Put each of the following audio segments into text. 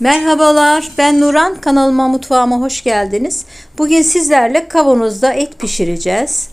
Merhabalar, ben Nuran. Kanalıma, mutfağıma hoş geldiniz. Bugün sizlerle kavanozda et pişireceğiz.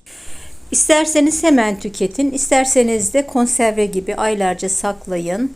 İsterseniz hemen tüketin, isterseniz de konserve gibi aylarca saklayın.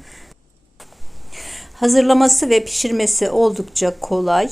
Hazırlaması ve pişirmesi oldukça kolay.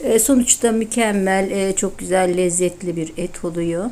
E, Sonuçta mükemmel, e, çok güzel, lezzetli bir et oluyor.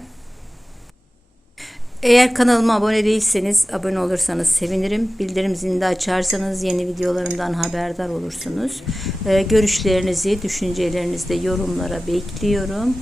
Eğer kanalıma abone değilseniz abone olursanız sevinirim. Bildirim zilini açarsanız yeni videolarımdan haberdar olursunuz. Ee, görüşlerinizi, düşüncelerinizi de yorumlara bekliyorum.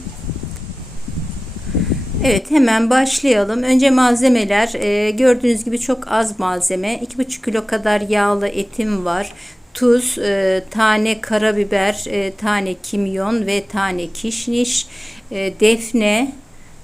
Evet hemen başlayalım. Önce malzemeler e, gördüğünüz gibi çok az malzeme. 2,5 kilo kadar yağlı etim var. Tuz, e, tane karabiber, e, tane kimyon ve tane kişniş, e, defne,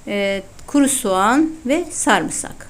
e, kuru soğan ve sarımsak.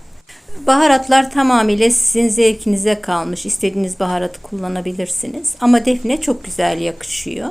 Baharatlar tamamıyla sizin zevkinize kalmış. İstediğiniz baharatı kullanabilirsiniz. Ama defne çok güzel yakışıyor.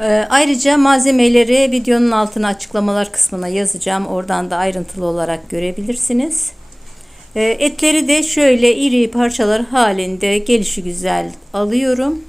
Ee, ayrıca malzemeleri videonun altına açıklamalar kısmına yazacağım. Oradan da ayrıntılı olarak görebilirsiniz. Ee, etleri de şöyle iri parçalar halinde gelişi güzel alıyorum.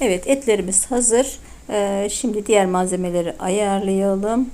Evet etlerimiz hazır. Ee, şimdi diğer malzemeleri ayarlayalım.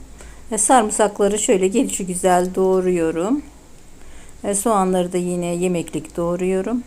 Ee, sarımsakları şöyle gelişi güzel doğruyorum. Ee, soğanları da yine yemeklik doğruyorum.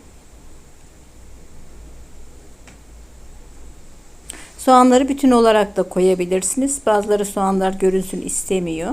Soğanları bütün olarak da koyabilirsiniz. Bazıları soğanlar görünsün istemiyor.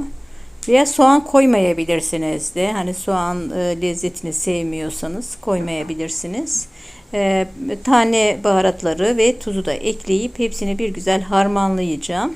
Veya soğan koymayabilirsiniz de. Hani soğan e, lezzetini sevmiyorsanız koymayabilirsiniz. E, tane baharatları ve tuzu da ekleyip hepsini bir güzel harmanlayacağım.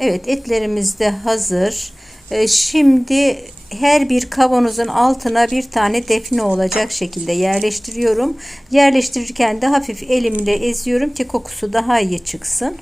Evet etlerimiz de hazır. E, şimdi her bir kavanozun altına bir tane defne olacak şekilde yerleştiriyorum. Yerleştirirken de hafif elimle eziyorum ki kokusu daha iyi çıksın.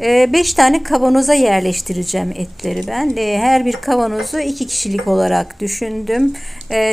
5 tane kavanoza yerleştireceğim etleri ben. Her bir kavanozu 2 kişilik olarak düşündüm.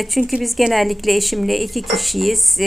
Çünkü biz genellikle eşimle 2 kişiyiz.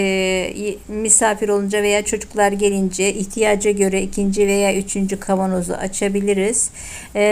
Misafir olunca veya çocuklar gelince ihtiyaca göre ikinci veya üçüncü kavanozu açabiliriz.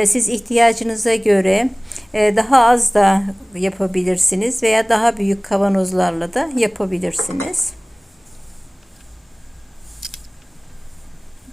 Siz ihtiyacınıza göre daha az da yapabilirsiniz veya daha büyük kavanozlarla da yapabilirsiniz.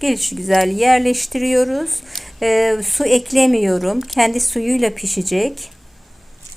Gelişi güzel yerleştiriyoruz. E, su eklemiyorum. Kendi suyuyla pişecek.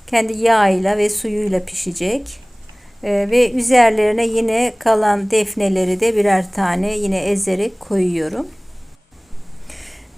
Kendi yağıyla ve suyuyla pişecek. E, ve üzerlerine yine kalan defneleri de birer tane yine ezerek koyuyorum.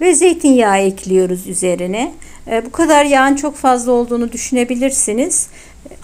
Ve zeytinyağı ekliyoruz üzerine. E, bu kadar yağın çok fazla olduğunu düşünebilirsiniz.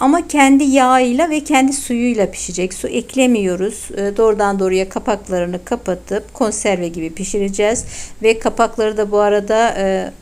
Ama kendi yağıyla ve kendi suyuyla pişecek. Su eklemiyoruz. E, doğrudan doğruya kapaklarını kapatıp konserve gibi pişireceğiz. Ve kapakları da bu arada e,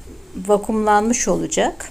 vakumlanmış olacak.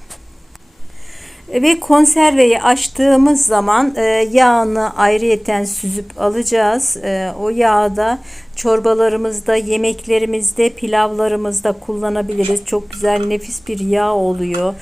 Ve konserveyi açtığımız zaman e, yağını ayrıyeten süzüp alacağız. E, o yağı da çorbalarımızda, yemeklerimizde, pilavlarımızda kullanabiliriz. Çok güzel nefis bir yağ oluyor.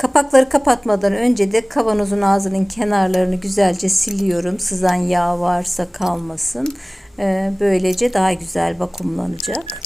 Kapakları kapatmadan önce de kavanozun ağzının kenarlarını güzelce siliyorum. Sızan yağ varsa kalmasın. Ee, böylece daha güzel vakumlanacak.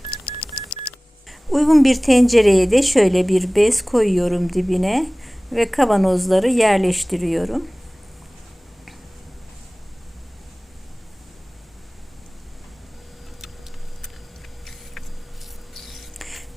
Uygun bir tencereye de şöyle bir bez koyuyorum dibine ve kavanozları yerleştiriyorum.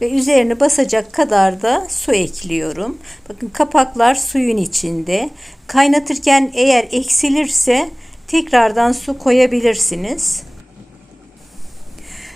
Ve üzerine basacak kadar da su ekliyorum. Bakın kapaklar suyun içinde. Kaynatırken eğer eksilirse tekrardan su koyabilirsiniz.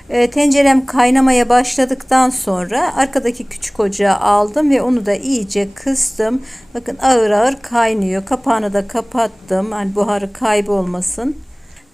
E, tencerem kaynamaya başladıktan sonra arkadaki küçük ocağı aldım ve onu da iyice kıstım. Bakın ağır ağır kaynıyor. Kapağını da kapattım. Hani buharı kaybolmasın.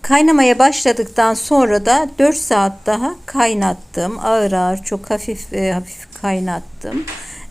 Kaynamaya başladıktan sonra da 4 saat daha kaynattım. Ağır ağır çok hafif e, hafif kaynattım.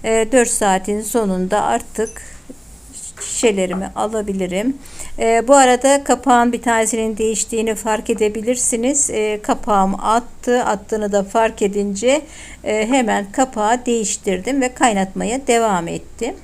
E, 4 saatin sonunda artık şişelerimi alabilirim. E, bu arada kapağın bir tanesinin değiştiğini fark edebilirsiniz. E, kapağım attı. Attığını da fark edince e, hemen kapağı değiştirdim ve kaynatmaya devam ettim.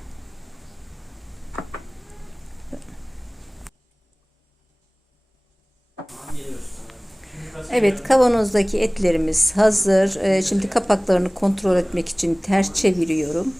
Evet kavanozdaki etlerimiz hazır. Ee, Şimdi kapaklarını kontrol etmek için ters çeviriyorum.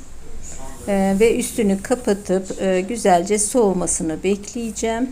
Ee, Ve üstünü kapatıp e, güzelce soğumasını bekleyeceğim.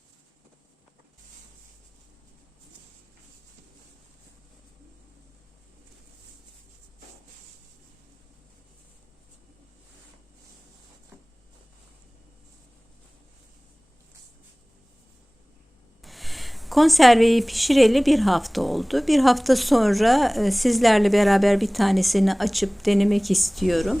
Konserveyi pişireli bir hafta oldu. Bir hafta sonra e, sizlerle beraber bir tanesini açıp denemek istiyorum.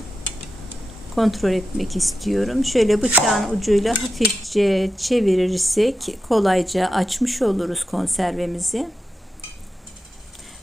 Kontrol etmek istiyorum. Şöyle bıçağın ucuyla hafifçe çevirirsek kolayca açmış oluruz konservemizi.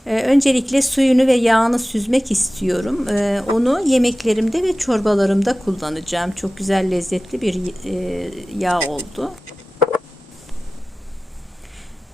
E, Öncelikle suyunu ve yağını süzmek istiyorum. E, Onu yemeklerimde ve çorbalarımda kullanacağım. Çok güzel lezzetli bir yağ oldu.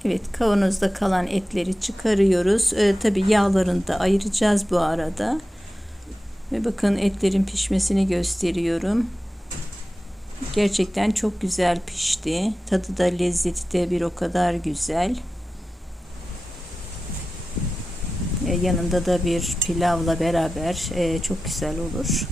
Evet kavanozda kalan etleri çıkarıyoruz. Ee, Tabi yağlarını da ayıracağız bu arada. Ve bakın etlerin pişmesini gösteriyorum. Gerçekten çok güzel pişti. Tadı da lezzeti de bir o kadar güzel. Ee, yanında da bir pilavla beraber e, çok güzel olur.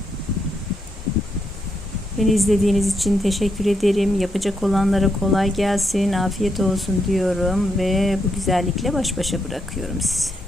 Beni izlediğiniz için teşekkür ederim. Yapacak olanlara kolay gelsin, afiyet olsun diyorum ve bu güzellikle baş başa bırakıyorum sizi.